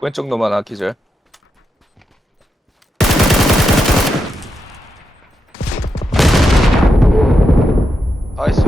왼쪽 놈 하나 기절. 나이스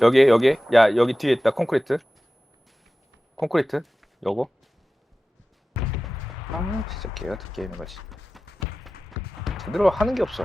여기 여기 야 여기 뒤에 있다 콘크리트. 콘크리트 요거. 아 진짜 개 같은 게임인 거지. 제대로 하는 게 없어.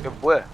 이거 뭐야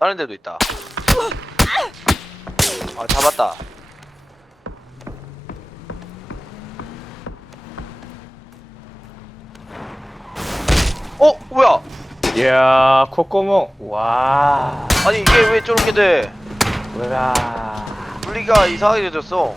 다른 데도 있다. 아 잡았다. 어 뭐야? 이야 콧구멍. 와. 아니 이게 왜 저렇게 돼? 뭐야. 분리가 이상하게 되졌어.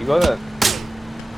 이거는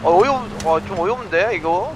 어, 어이없, 어, 좀 어이없는데, 이거?